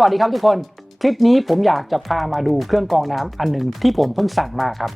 วัสดีครับทุกคน คลิปนี้ผมอยากจะพามาดูเครื่องกรองน้ำอันหนึ่งที่ผมเพิ่งสั่งมาครับ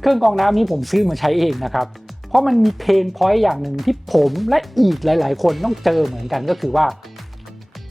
เครื่องกรองน้ำนี้ผมซื้อมาใช้เองนะครับ เพราะมันมีเพนพอยต์อย่างหนึ่งที่ผมและอีกหลาย ๆ คนต้องเจอเหมือนกันก็คือว่า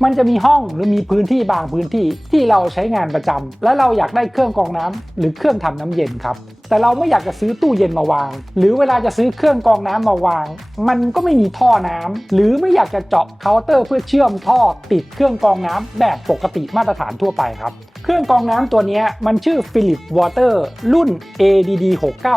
มันจะมีห้องหรือมีพื้นที่บางพื้นที่ที่เราใช้งานประจำและเราอยากได้เครื่องกรองน้ำหรือเครื่องทำน้ำเย็นครับ แต่เราไม่อยากจะซื้อตู้เย็นมาวาง หรือเวลาจะซื้อเครื่องกรองน้ำมาวาง มันก็ไม่มีท่อน้ำหรือไม่อยากจะเจาะเคาน์เตอร์เพื่อเชื่อมท่อติดเครื่องกรองน้ำแบบปกติมาตรฐานทั่วไปครับ เครื่องกรองน้ำตัวนี้มันชื่อ Philip Water รุ่น ADD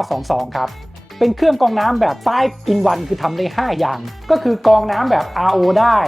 6922ครับเป็นเครื่องกรองน้ำแบบ5 in 1คือทำได้ 5 อย่าง ก็คือกรองน้ำแบบ RO ได้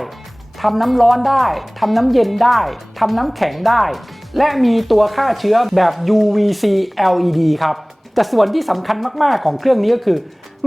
ทำน้ำร้อนได้ทำน้ำเย็นได้ทำน้ำแข็งได้ และมีตัวฆ่าเชื้อแบบ UVC LED ครับ แต่ส่วนที่สำคัญมาก ๆ ของเครื่องนี้ก็คือ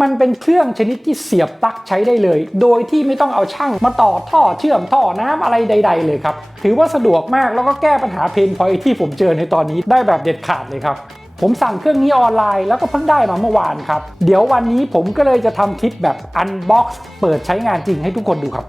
มันเป็นเครื่องชนิดที่เสียบปลั๊กใช้ได้เลย โดยที่ไม่ต้องเอาช่างมาต่อท่อเชื่อมท่อน้ำอะไรใด ๆ เลยครับ ถือว่าสะดวกมากแล้วก็แก้ปัญหาเพนพอยที่ผมเจอในตอนนี้ได้แบบเด็ดขาดเลยครับผมสั่งเครื่องนี้ออนไลน์แล้วก็เพิ่งได้มาเมื่อวานครับ เดี๋ยววันนี้ผมก็เลยจะทำคลิปแบบอันบ็อกซ์เปิดใช้งานจริงให้ทุกคนดูครับ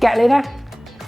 แกะเลยนะ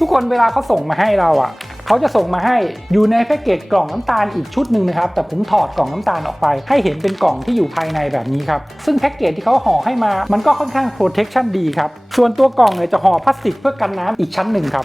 ทุกคนเวลาเขาส่งมาให้เราอะ เขาจะส่งมาให้อยู่ในแพ็กเกจกล่องน้ำตาลอีกชุดหนึ่งนะครับแต่ผมถอดกล่องน้ำตาลออกไป ให้เห็นเป็นกล่องที่อยู่ภายในแบบนี้ครับซึ่งแพ็กเกจที่เขาห่อให้มามันก็ค่อนข้างโปรเทคชั่นดีครับส่วนตัวกล่องเนี่ยจะห่อพลาสติกเพื่อกันน้ำอีกชั้นหนึ่งครับ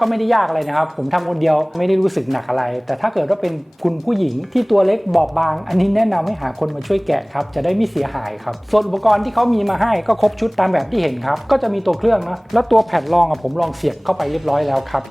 ก็ไม่ได้ยากอะไรนะครับ ผมทำคนเดียวไม่ได้รู้สึกหนักอะไร แต่ถ้าเกิดว่าเป็นคุณผู้หญิงที่ตัวเล็กบอบบาง อันนี้แนะนำให้หาคนมาช่วยแกะครับจะได้ไม่เสียหายครับส่วนอุปกรณ์ที่เขามีมาให้ก็ครบชุดตามแบบที่เห็นครับก็จะมีตัวเครื่องนะแล้วตัวแผ่นรองอะผมลองเสียบเข้าไปเรียบร้อยแล้วครับ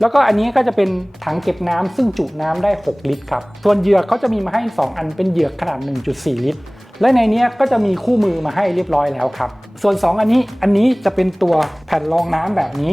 แล้วก็อันนี้ก็จะเป็นถังเก็บน้ำซึ่งจุน้ำได้ 6 ลิตรครับส่วนเหยือกเขาจะมีมาให้ 2 อันเป็นเหยือกขนาด 1.4 ลิตร และในนี้ก็จะมีคู่มือมาให้เรียบร้อยแล้วครับ ส่วน 2 อันนี้อันนี้จะเป็นตัวแผ่นรองน้ำแบบนี้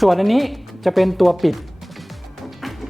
ส่วนอันนี้ จะเป็นตัวปิด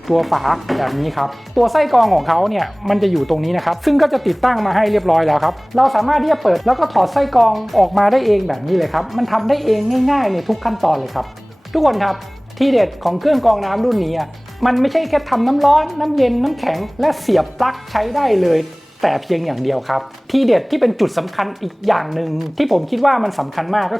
ตัวฝาแบบนี้ครับ ตัวไส้กรองของเขาเนี่ยมันจะอยู่ตรงนี้นะครับ ซึ่งก็จะติดตั้งมาให้เรียบร้อยแล้วครับ เราสามารถที่จะเปิดแล้วก็ถอดไส้กรองออกมาได้เองแบบนี้เลยครับ มันทำได้เองง่ายๆในทุกขั้นตอนเลยครับ ทุกคนครับที่เด็ดของเครื่องกรองน้ำรุ่นนี้อะมันไม่ใช่แค่ทำน้ำร้อน น้ำเย็นน้ำแข็ง และเสียบปลั๊กใช้ได้เลยแต่เพียงอย่างเดียวครับ ที่เด็ดที่เป็นจุดสำคัญอีกอย่างหนึ่งที่ผมคิดว่ามันสำคัญมากก็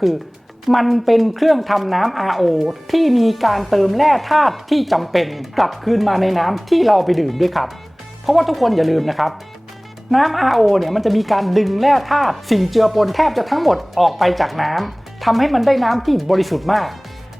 คือ มันเป็นเครื่องทำน้ำ RO ที่มีการเติมแร่ธาตุที่จำเป็นกลับคืนมาในน้ำที่เราไปดื่มด้วยครับ เพราะว่าทุกคนอย่าลืมนะครับ น้ำ RO เนี่ยมันจะมีการดึงแร่ธาตุสิ่งเจือปนแทบจะทั้งหมดออกไปจากน้ำทำให้มันได้น้ำที่บริสุทธิ์มาก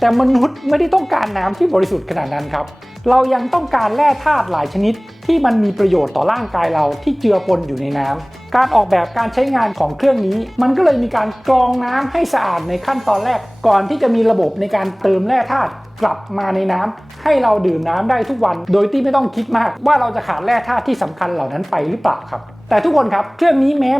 แต่มนุษย์ไม่ได้ต้องการน้ำที่บริสุทธิ์ขนาดนั้นครับ เรายังต้องการแร่ธาตุหลายชนิดที่มันมีประโยชน์ต่อร่างกายเราที่เจือปนอยู่ในน้ำ การออกแบบการใช้งานของเครื่องนี้ มันก็เลยมีการกรองน้ำให้สะอาดในขั้นตอนแรก ก่อนที่จะมีระบบในการเติมแร่ธาตุกลับมาในน้ำให้เราดื่มน้ำได้ทุกวัน โดยที่ไม่ต้องคิดมาก ว่าเราจะขาดแร่ธาตุที่สำคัญเหล่านั้นไปหรือเปล่าครับ แต่ทุกคนครับเครื่องนี้แม้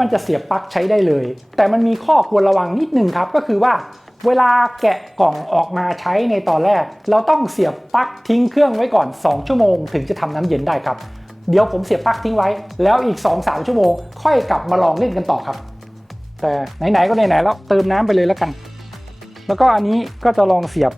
มันจะเสียบปลั๊กใช้ได้เลย แต่มันมีข้อควรระวังนิดนึงครับก็คือว่าเวลาแกะกล่องออกมาใช้ในตอนแรก เราต้องเสียบปลั๊กทิ้งเครื่องไว้ก่อน 2 ชั่วโมง ถึงจะทำน้ำเย็นได้ครับ เดี๋ยวผมเสียบปลั๊กทิ้งไว้ แล้วอีก 2-3 ชั่วโมง ค่อยกลับมาลองเล่นกันต่อครับ แต่ไหนๆก็ไหนๆแล้วเติมน้ำไปเลยแล้วกัน แล้วก็อันนี้ก็จะลองเสียบ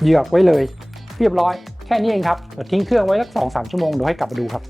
เหยือกไว้เลย เรียบร้อยแค่นี้เองครับเดี๋ยวทิ้งเครื่องไว้สักสองสามชั่วโมงเดี๋ยวให้กลับมาดูครับ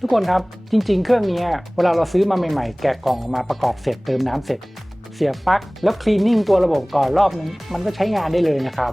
ทุกคนครับจริง ๆ เครื่องนี้เวลาเราซื้อมาใหม่ๆ แกะกล่องออกมาประกอบเสร็จเติมน้ำเสร็จ เสียบปลั๊กแล้วคลีนนิ่งตัวระบบก่อนรอบนึงมันก็ใช้งานได้เลยนะครับ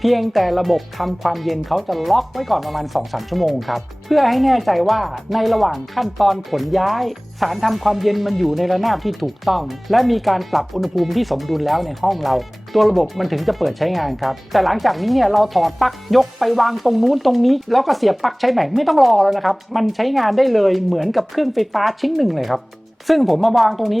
เพียงแต่ระบบทำความเย็นเขาจะล็อกไว้ก่อนประมาณ 2-3 ชั่วโมงครับเพื่อให้แน่ใจว่าในระหว่างขั้นตอนขนย้าย สารทำความเย็นมันอยู่ในระนาบที่ถูกต้อง และมีการปรับอุณหภูมิที่สมดุลแล้วในห้องเรา ตัวระบบมันถึงจะเปิดใช้งานครับ แต่หลังจากนี้เนี่ยเราถอดปลั๊กยกไปวางตรงนู้นตรงนี้ แล้วก็เสียบปลั๊กใช้ใหม่ไม่ต้องรอแล้วนะครับมันใช้งานได้เลยเหมือนกับเครื่องไฟฟ้าชิ้นหนึ่งเลยครับ ซึ่งผมมาวางตรงนี้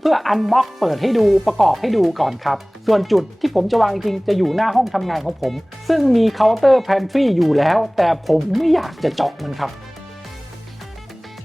เพื่ออันบ็อกเปิดให้ดูประกอบให้ดูก่อนครับ ส่วนจุดที่ผมจะวางจริงจะอยู่หน้าห้องทำงานของผม ซึ่งมีเคาน์เตอร์แพนทรีอยู่แล้ว แต่ผมไม่อยากจะเจาะมันครับ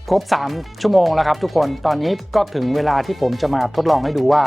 ครบ 3 ชั่วโมงแล้วครับทุกคนตอนนี้ก็ถึงเวลาที่ผมจะมาทดลองให้ดูว่า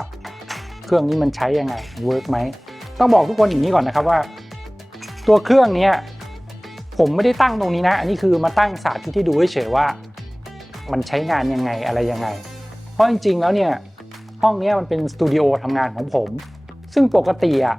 เครื่องนี้มันใช้ยังไงเวิร์กไหมต้องบอกทุกคนอย่างนี้ก่อนนะครับว่า ตัวเครื่องนี้ผมไม่ได้ตั้งตรงนี้นะ อันนี้คือมาตั้งสาธิตที่ดูเฉยๆว่า มันใช้งานยังไงอะไรยังไง ราะจริงๆ แล้วเนี่ยห้องนี้มันเป็นสตูดิโอทำงานของผม ซึ่งปกติอะ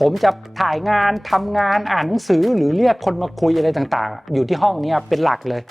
ผมจะถ่ายงานทำงานอ่านหนังสือหรือเรียกคนมาคุยอะไรต่างๆ อยู่ที่ห้องนี้เป็นหลักเลย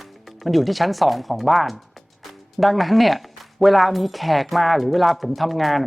มันอยู่ที่ชั้น 2 ของบ้าน ดังนั้นเนี่ยเวลามีแขกมาหรือเวลาผมทำงาน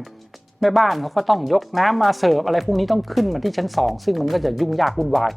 แม่บ้านเขาก็ต้องยกน้ำมาเสิร์ฟอะไรพวกนี้ต้องขึ้นมาที่ชั้น 2 ซึ่งมันก็จะยุ่งยากวุ่นวาย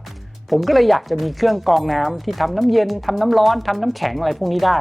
ผมก็เลยอยากจะมีเครื่องกรองน้ำที่ทำน้ำเย็นทำน้ำร้อนทำน้ำแข็งอะไรพวกนี้ได้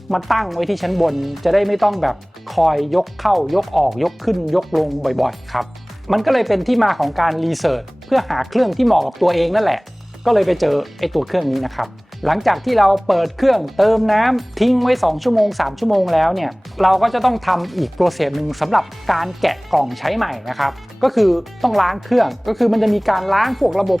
มาตั้งไว้ที่ชั้นบนจะได้ไม่ต้องแบบคอยยกเข้ายกออกยกขึ้นยกลงบ่อยๆครับ มันก็เลยเป็นที่มาของการรีเสิร์ชเพื่อหาเครื่องที่เหมาะกับตัวเองนั่นแหละ ก็เลยไปเจอไอ้ตัวเครื่องนี้นะครับ หลังจากที่เราเปิดเครื่องเติมน้ำทิ้งไว้ 2 ชั่วโมง 3 ชั่วโมงแล้วเนี่ยเราก็จะต้องทำอีกโปรเซสหนึ่งสำหรับการแกะกล่องใช้ใหม่นะครับก็คือต้องล้างเครื่องก็คือมันจะมีการล้างพวกระบบ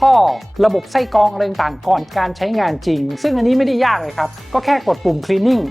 ท่อ ระบบไส้กรองอะไรต่างก่อนการใช้งานจริง ซึ่งอันนี้ไม่ได้ยากเลยครับ ก็แค่กดปุ่ม cleaning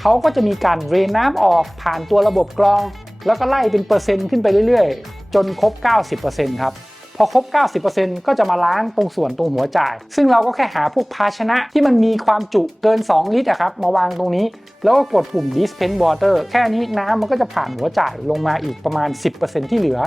เขาก็จะมีการเรนน้ำออกผ่านตัวระบบกรอง แล้วก็ไล่เป็นเปอร์เซ็นต์ขึ้นไปเรื่อยๆ จนครบ 90%ครับ พอครบ 90%ก็จะมาล้างตรงส่วนตรงหัวจ่าย ซึ่งเราก็แค่หาพวกภาชนะที่มันมีความจุเกิน 2 ลิตรอะครับมาวางตรงนี้ แล้วก็กดปุ่ม dispense water แค่นี้น้ำมันก็จะผ่านหัวจ่ายลงมาอีกประมาณ 10%ที่เหลือ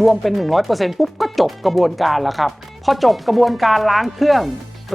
รวมเป็น 100%ปุ๊บก็จบกระบวนการแล้วครับพอจบกระบวนการล้างเครื่อง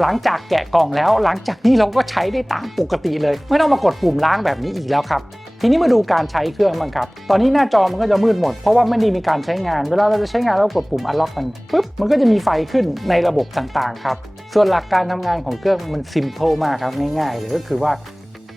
หลังจากแกะกล่องแล้ว หลังจากนี้เราก็ใช้ได้ตามปกติเลย ไม่ต้องมากดปุ่มล้างแบบนี้อีกแล้วครับ ทีนี้มาดูการใช้เครื่องบ้างครับ ตอนนี้หน้าจอมันก็จะมืดหมด เพราะว่าไม่ได้มีการใช้งาน เวลาเราจะใช้งานเรากดปุ่ม unlock มันปุ๊บ มันก็จะมีไฟขึ้นในระบบต่างๆครับ ส่วนหลักการทำงานของเครื่องมันซิมเพิลมากครับง่ายๆเลยก็คือว่า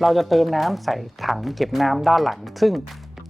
เราจะเติมน้ำใส่ถังเก็บน้ำด้านหลัง ซึ่ง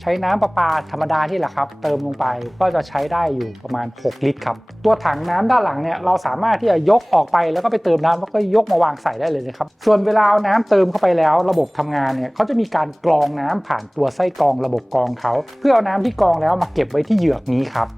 ใช้น้ำประปาธรรมดาที่แหละครับ เติมลงไปก็จะใช้ได้อยู่ประมาณ 6 ลิตรครับ ตัวถังน้ำด้านหลังเนี่ยเราสามารถที่จะยกออกไปแล้วก็ไปเติมน้ำแล้วก็ยกมาวางใส่ได้เลยนะครับ ส่วนเวลาเอาน้ำเติมเข้าไปแล้ว ระบบทำงานเนี่ยเขาจะมีการกรองน้ำผ่านตัวไส้กรองระบบกรองเขาเพื่อเอาน้ำที่กรองแล้วมาเก็บไว้ที่เหยือกนี้ครับ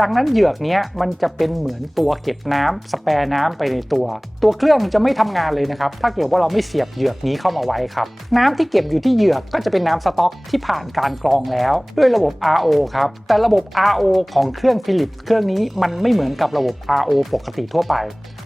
ดังนั้นเหยือกนี้มันจะเป็นเหมือนตัวเก็บน้ำสแปรน้ำไปในตัว ตัวเครื่องจะไม่ทำงานเลยนะครับ ถ้าเกิดว่าเราไม่เสียบเหยือกนี้เข้ามาไว้ครับ น้ำที่เก็บอยู่ที่เหยือกก็จะเป็นน้ำสต๊อกที่ผ่านการกรองแล้ว ด้วยระบบ RO ครับ แต่ระบบ RO ของเครื่องฟิลิปเครื่องนี้มันไม่เหมือนกับระบบ RO ปกติทั่วไป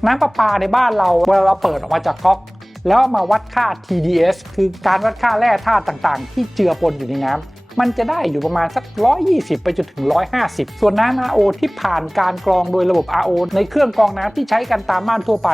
น้ำประปาในบ้านเราเวลาเราเปิดออกมาจากก๊อกแล้วมาวัดค่า TDS คือการวัดค่าแร่ธาตุต่างๆ ที่เจือปนอยู่ในน้ำ มันจะได้อยู่ประมาณสัก 120 ไปจนถึง 150 ส่วนน้ำ RO ที่ผ่านการกรองโดยระบบ RO ในเครื่องกรองน้ำที่ใช้กันตามบ้านทั่วไป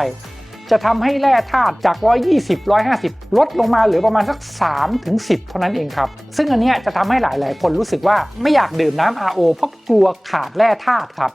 จะทำให้แร่ธาตุจาก 120 150 ลดลงมาเหลือประมาณสัก 3 ถึง 10 เท่านั้นเองครับ ซึ่งอันเนี้ยจะทำให้หลาย ๆ คนรู้สึกว่าไม่อยากดื่มน้ำ RO เพราะกลัวขาดแร่ธาตุครับ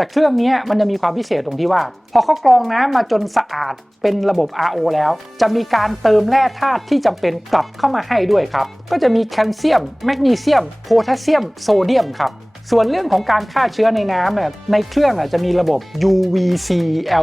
แต่เครื่องนี้มันจะมีความพิเศษตรงที่ว่า พอเขากรองน้ำมาจนสะอาดเป็นระบบ RO แล้ว จะมีการเติมแร่ธาตุที่จำเป็นกลับเข้ามาให้ด้วยครับ ก็จะมีแคลเซียม แมกนีเซียม โพแทสเซียม โซเดียมครับ ส่วนเรื่องของการฆ่าเชื้อในน้ำเนี่ยในเครื่องจะมีระบบ UVC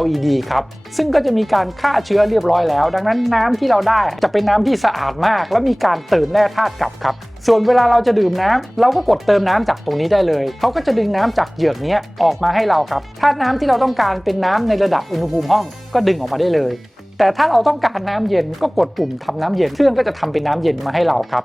LED ครับ ซึ่งก็จะมีการฆ่าเชื้อเรียบร้อยแล้ว ดังนั้นน้ำที่เราได้จะเป็นน้ำที่สะอาดมาก และมีการเติมแร่ธาตุกลับครับ ส่วนเวลาเราจะดื่มน้ำเราก็กดเติมน้ำจากตรงนี้ได้เลย เขาก็จะดึงน้ำจากเหยือกนี้ออกมาให้เราครับ ถ้าน้ำที่เราต้องการเป็นน้ำในระดับอุณหภูมิห้องก็ดึงออกมาได้เลยแต่ถ้าเราต้องการน้ำเย็นก็กดปุ่มทำน้ำเย็นเครื่องก็จะทำเป็นน้ำเย็นมาให้เราครับ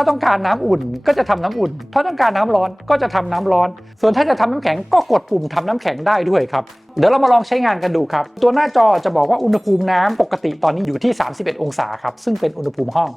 ถ้าต้องการน้ำอุ่นก็จะทำน้ำอุ่น ถ้าต้องการน้ำร้อนก็จะทำน้ำร้อน ส่วนถ้าจะทำน้ำแข็งก็กดปุ่มทำน้ำแข็งได้ด้วยครับ เดี๋ยวเรามาลองใช้งานกันดูครับ ตัวหน้าจอจะบอกว่าอุณหภูมิน้ำปกติตอนนี้อยู่ที่ 31 องศาครับ ซึ่งเป็นอุณหภูมิห้อง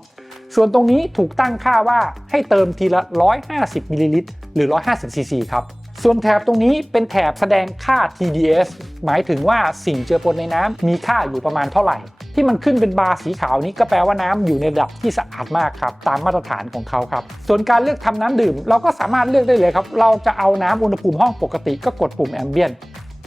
ส่วนตรงนี้ถูกตั้งค่าว่าให้เติมทีละ 150มิลลิลิตรหรือ 150ซีซีครับ ส่วนแถบตรงนี้เป็นแถบแสดงค่า TDS หมายถึงว่าสิ่งเจือปนในน้ำมีค่าอยู่ประมาณเท่าไหร่ ที่มันขึ้นเป็นบาร์สีขาวนี้ก็แปลว่าน้ำอยู่ในระดับที่สะอาดมากครับตามมาตรฐานของเขาครับ ส่วนการเลือกทำน้ำดื่ม เราก็สามารถเลือกได้เลยครับ เราจะเอาน้ำอุณหภูมิห้องปกติก็กดปุ่มแอมเบียน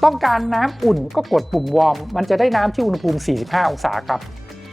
ต้องการน้ำอุ่นก็กดปุ่มวอร์มมันจะได้น้ำที่อุณหภูมิ 45 องศาครับ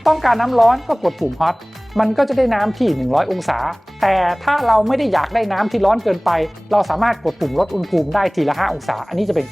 ต้องการน้ำร้อนก็กดปุ่มฮอตมันก็จะได้น้ำที่ 100 องศา แต่ถ้าเราไม่ได้อยากได้น้ำที่ร้อนเกินไป เราสามารถกดปุ่มลดอุณหภูมิได้ทีละ 5 องศา อันนี้จะเป็น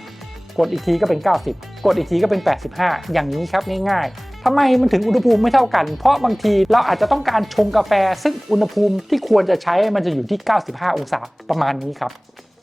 95 กดอีกทีก็เป็น 90 กดอีกทีก็เป็น 85 อย่างนี้ครับง่ายๆทำไมมันถึงอุณหภูมิไม่เท่ากัน เพราะบางทีเราอาจจะต้องการชงกาแฟ ซึ่งอุณหภูมิที่ควรจะใช้มันจะอยู่ที่ 95 องศาประมาณนี้ครับ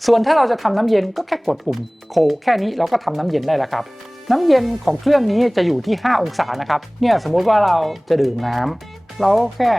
ส่วนถ้าเราจะทำน้ำเย็นก็แค่กดปุ่มโคแค่นี้เราก็ทำน้ำเย็นได้แล้วครับ น้ำเย็นของเครื่องนี้จะอยู่ที่ 5 องศานะครับ เนี่ยสมมุติว่าเราจะดื่มน้ำเราก็แค่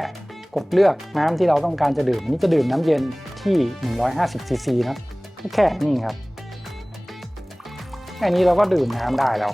กดเลือกน้ำที่เราต้องการจะดื่มอันนี่จะดื่มน้ำเย็นที่ 150ซีซีนะแค่นี้ครับแค่นี้เราก็ดื่มน้ำได้แล้ว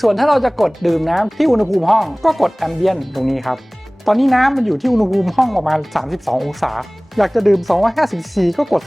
ส่วนถ้าเราจะกดดื่มน้ำที่อุณหภูมิห้องก็กดแอมเบียนตรงนี้ครับ ตอนนี้น้ำมันอยู่ที่อุณหภูมิห้องประมาณ 32 องศา อยากจะดื่ม 250ซีซีก็กด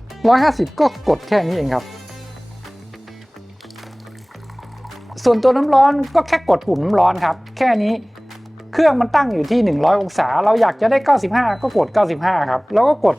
250 150 ก็กดแค่นี้เองครับ ส่วนตัวน้ำร้อนก็แค่กดปุ่มน้ำร้อนครับ แค่นี้เครื่องมันตั้งอยู่ที่ 100 องศา เราอยากจะได้ 95 ก็กด 95 ครับ แล้วก็กด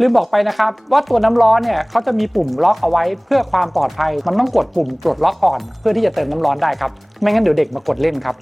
ลืมบอกไปนะครับ ว่าตัวน้ำร้อนเนี่ยเขาจะมีปุ่มล็อกเอาไว้เพื่อความปลอดภัย มันต้องกดปุ่มปลดล็อกก่อน เพื่อที่จะเติมน้ำร้อนได้ครับ ไม่งั้นเดี๋ยวเด็กมากดเล่นครับ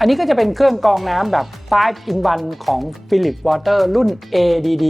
อันนี้ก็จะเป็นเครื่องกรองน้ำแบบ5 in 1ของ Philip Water รุ่น ADD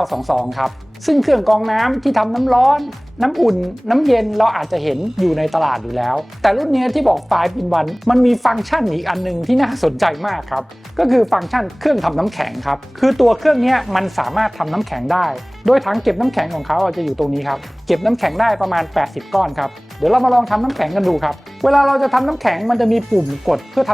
6922 ครับ ซึ่งเครื่องกรองน้ำที่ทำน้ำร้อน น้ำอุ่น น้ำเย็นเราอาจจะเห็นอยู่ในตลาดอยู่แล้ว แต่รุ่นนี้ที่บอก5 in 1มันมีฟังก์ชันอีกอันหนึงที่น่าสนใจมากครับ ก็คือฟังก์ชันเครื่องทำน้ำแข็งครับ คือตัวเครื่องเนี้ยมันสามารถทำน้ำแข็งได้ โดยถังเก็บน้ำแข็งของเขาจะอยู่ตรงนี้ครับ เก็บน้ำแข็งได้ประมาณ 80 ก้อนครับ เดี๋ยวเรามาลองทำน้ำแข็งกันดูครับ เวลาเราจะทำน้ำแข็งมันจะมีปุ่มกดเพื่อท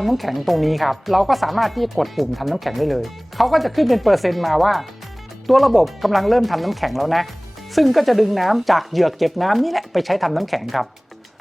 ำน้ำแข็งตรงนี้ครับ เราก็สามารถที่จะกดปุ่มทำน้ำแข็งได้เลย เขาก็จะขึ้นเป็นเปอร์เซ็นต์มาว่า ตัวระบบกำลังเริ่มทำน้ำแข็งแล้วนะ ซึ่งก็จะดึงน้ำจากเหยือกเก็บน้ำนี่แหละไปใช้ทำน้ำแข็งครับ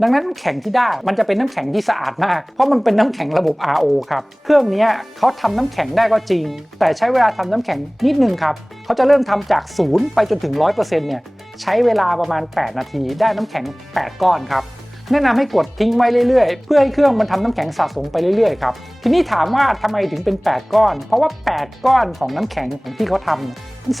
ดังนั้นน้ำแข็งที่ได้มันจะเป็นน้ำแข็งที่สะอาดมาก เพราะมันเป็นน้ำแข็งระบบ RO ครับ เครื่องนี้เขาทำน้ำแข็งได้ก็จริง แต่ใช้เวลาทำน้ำแข็งนิดนึงครับเขาจะเริ่มทำจากศูนย์ไปจนถึง 100%เนี่ยใช้เวลาประมาณ 8 นาที ได้น้ำแข็ง 8 ก้อนครับ แนะนำให้กดทิ้งไว้เรื่อยๆ เพื่อให้เครื่องมันทำน้ำแข็งสะสมไปเรื่อยๆครับทีนี้ถามว่าทำไมถึงเป็น 8 ก้อน เพราะว่า 8 ก้อนของน้ำแข็งของที่เขาทำมันใ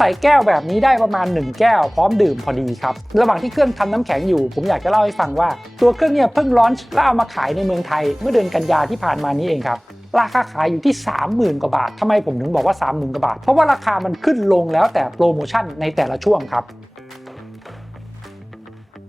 ส่แก้วแบบนี้ได้ประมาณ 1 แก้วพร้อมดื่มพอดีครับระหว่างที่เครื่องทำน้ำแข็งอยู่ ผมอยากจะเล่าให้ฟังว่าตัวเครื่องเนี่ยเพิ่งร้อนแล้วเอามาขายในเมืองไทย เมื่อเดือนกันยาที่ผ่านมานี้เองครับราคาขายอยู่ที่ 30,000 กว่าบาททำไมผมถึงบอกว่า 30,000 กว่าบาท เพราะว่าราคามันขึ้นลงแล้วแต่โปรโมชั่นในแต่ละช่วงครับ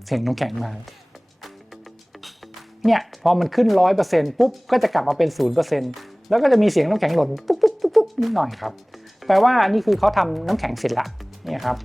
เสียงน้ำแข็งมา เนี่ยพอมันขึ้นร้อยเปอร์เซ็นต์ปุ๊บก็จะกลับมาเป็นศูนย์เปอร์เซ็นต์แล้วก็จะมีเสียงน้ำแข็งหล่นปุ๊บปุ๊บปุ๊บปุ๊บนิดหน่อยครับแปลว่านี่คือเขาทำน้ำแข็งเสร็จละเนี่ยครับ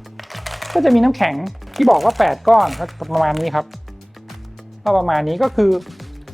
ก็จะมีน้ำแข็งที่บอกว่า 8 ก้อนประมาณนี้ครับก็ประมาณนี้ก็คือ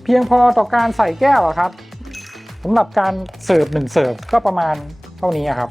เพียงพอต่อการใส่แก้วครับสำหรับการเสิร์ฟหนึ่งเสิร์ฟก็ประมาณเท่านี้ครับ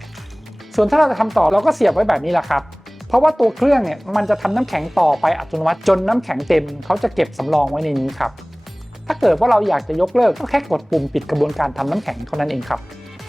ส่วนถ้าเราจะทำต่อเราก็เสียบไว้แบบนี้แหละครับ เพราะว่าตัวเครื่องเนี่ยมันจะทำน้ำแข็งต่อไปอัตโนมัติจนน้ำแข็งเต็มเขาจะเก็บสำรองไว้ในนี้ครับ ถ้าเกิดว่าเราอยากจะยกเลิกก็แค่กดปุ่มปิดกระบวนการทำน้ำแข็งเท่านั้นเองครับ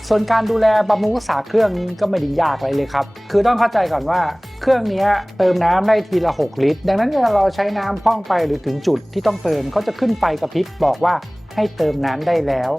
ส่วนการดูแลบำรุงรักษาเครื่องนี้ก็ไม่ได้ยากอะไรเลยครับ คือต้องเข้าใจก่อนว่าเครื่องนี้เติมน้ำได้ทีละ 6 ลิตร ดังนั้นเวลาเราใช้น้ำพร่องไปหรือถึงจุดที่ต้องเติมเขาจะขึ้นไฟกระพริบบอกว่าให้เติมน้ำได้แล้ว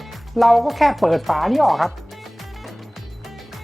เราก็แค่เปิดฝานี่ออกครับ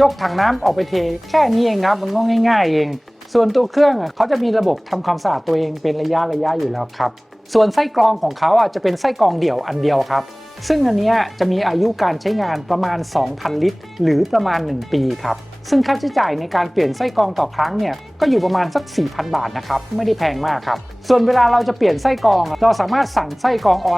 ยกถังน้ำออกไปเท แค่นี้เองครับมันก็ง่าย ๆ เอง ส่วนตัวเครื่องเขาจะมีระบบทำความสะอาดตัวเองเป็นระยะระยะอยู่แล้วครับ ส่วนไส้กรองของเขาอะจะเป็นไส้กรองเดี่ยวอันเดียวครับ ซึ่งอันนี้จะมีอายุการใช้งานประมาณ 2,000 ลิตร หรือประมาณ 1 ปีครับ ซึ่งค่าใช้จ่ายในการเปลี่ยนไส้กรองต่อครั้งเนี่ยก็อยู่ประมาณสัก 4,000 บาทนะครับ ไม่ได้แพงมากครับ ส่วนเวลาเราจะเปลี่ยนไส้กรอง เราสามารถสั่งไส้กรองออ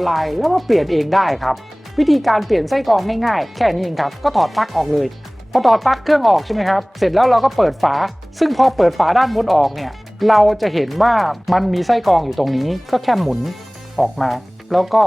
นไลน์ แล้วมาเปลี่ยนเองได้ครับ วิธีการเปลี่ยนไส้กรองง่ายๆ แค่นี้เองครับ ก็ถอดปลั๊กออกเลยพอถอดปลั๊กเครื่องออกใช่ไหมครับ เสร็จแล้วเราก็เปิดฝา ซึ่งพอเปิดฝาด้านบนออกเนี่ย เราจะเห็นว่ามันมีไส้กรองอยู่ตรงนี้ ก็แค่หมุนออกมา แล้วก็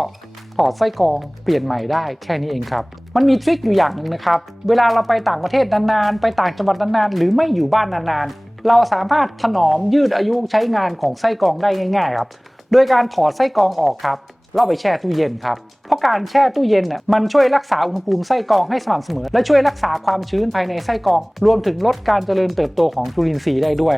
ถอดไส้กรองเปลี่ยนใหม่ได้แค่นี้เองครับ มันมีทริคอยู่อย่างหนึ่งนะครับ เวลาเราไปต่างประเทศนานๆ ไปต่างจังหวัดนานๆ หรือไม่อยู่บ้านนานๆ เราสามารถถนอมยืดอายุใช้งานของไส้กรองได้ง่าย ๆ ครับ โดยการถอดไส้กรองออกครับแล้วเอาไปแช่ตู้เย็นครับ เพราะการแช่ตู้เย็นน่ะมันช่วยรักษาอุณหภูมิไส้กรองให้สม่ำเสมอ และช่วยรักษาความชื้นภายในไส้กรอง รวมถึงลดการเจริญเติบโตของจุลินทรีย์ได้ด้วย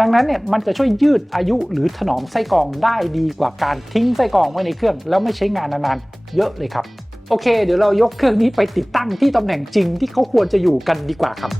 ดังนั้นเนี่ยมันจะช่วยยืดอายุหรือถนอมไส้กรองได้ดีกว่าการทิ้งไส้กรองไว้ในเครื่อง แล้วไม่ใช้งานนานๆเยอะเลยครับ โอเค เดี๋ยวเรายกเครื่องนี้ไปติดตั้งที่ตำแหน่งจริงที่เขาควรจะอยู่กันดีกว่าครับ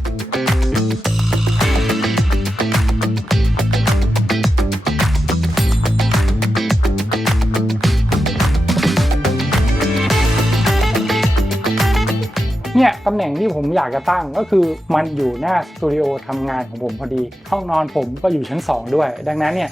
เนี่ยตำแหน่งที่ผมอยากจะตั้งก็คือมันอยู่หน้าสตูดิโอทำงานของผมพอดีห้องนอนผมก็อยู่ชั้น 2 ด้วย ดังนั้นเนี่ย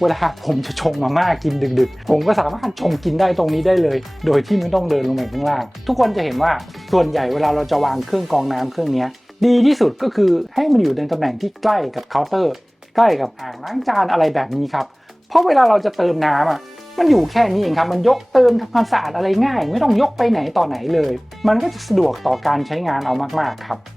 เวลาผมจะชงมาม่ากินดึกๆ ผมก็สามารถชงกินได้ตรงนี้ได้เลย โดยที่ไม่ต้องเดินลงไปข้างล่าง ทุกคนจะเห็นว่าส่วนใหญ่เวลาเราจะวางเครื่องกรองน้ำเครื่องนี้ดีที่สุดก็คือให้มันอยู่ในตำแหน่งที่ใกล้กับเคาน์เตอร์ ใกล้กับอ่างล้างจานอะไรแบบนี้ครับ เพราะเวลาเราจะเติมน้ำอะ มันอยู่แค่นี้เองครับมันยกเติมทำความสะอาดอะไรง่าย ไม่ต้องยกไปไหนต่อไหนเลย มันก็จะสะดวกต่อการใช้งานเอามากๆครับ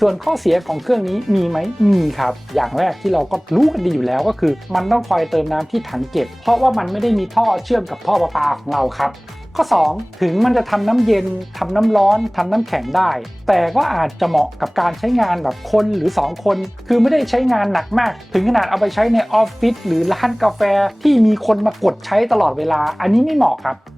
ส่วนข้อเสียของเครื่องนี้มีไหมมีครับ อย่างแรกที่เราก็รู้กันดีอยู่แล้วก็คือ มันต้องคอยเติมน้ำที่ถังเก็บ เพราะว่ามันไม่ได้มีท่อเชื่อมกับท่อประปาของเราครับข้อ 2 ถึงมันจะทำน้ำเย็นทำน้ำร้อนทำน้ำแข็งได้ แต่ก็อาจจะเหมาะกับการใช้งานแบบคนหรือ 2 คน คือไม่ได้ใช้งานหนักมาก ถึงขนาดเอาไปใช้ในออฟฟิศหรือร้านกาแฟที่มีคนมากดใช้ตลอดเวลา อันนี้ไม่เหมาะครับ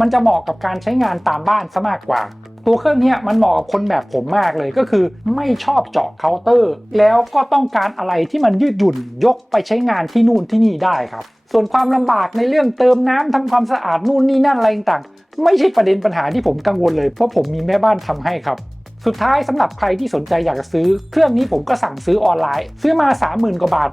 มันจะเหมาะกับการใช้งานตามบ้านซะมากกว่า ตัวเครื่องนี้มันเหมาะกับคนแบบผมมากเลยก็คือ ไม่ชอบเจาะเคาน์เตอร์ แล้วก็ต้องการอะไรที่มันยืดหยุ่นยกไปใช้งานที่นู่นที่นี่ได้ครับ ส่วนความลำบากในเรื่องเติมน้ำทำความสะอาดนู่นนี่นั่นอะไรต่างๆไม่ใช่ประเด็นปัญหาที่ผมกังวลเลย เพราะผมมีแม่บ้านทำให้ครับสุดท้ายสำหรับใครที่สนใจอยากจะซื้อ เครื่องนี้ผมก็สั่งซื้อออนไลน์ ซื้อมา 30,000 กว่าบาท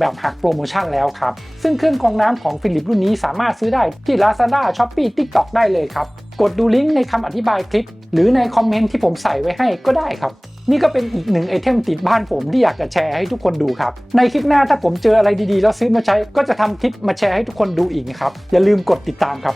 แบบหักโปรโมชั่นแล้วครับ ซึ่งเครื่องกรองน้ำของฟิลิปรุ่นนี้สามารถซื้อได้ที่ Lazada, Shopee, TikTok ได้เลยครับ กดดูลิงก์ในคำอธิบายคลิป หรือในคอมเมนต์ที่ผมใส่ไว้ให้ก็ได้ครับ นี่ก็เป็นอีกหนึ่งไอเทมติดบ้านผมที่อยากจะแชร์ให้ทุกคนดูครับ ในคลิปหน้าถ้าผมเจออะไรดีๆ แล้วซื้อมาใช้ก็จะทำคลิปมาแชร์ให้ทุกคนดูอีกนะครับอย่าลืมกดติดตามครับ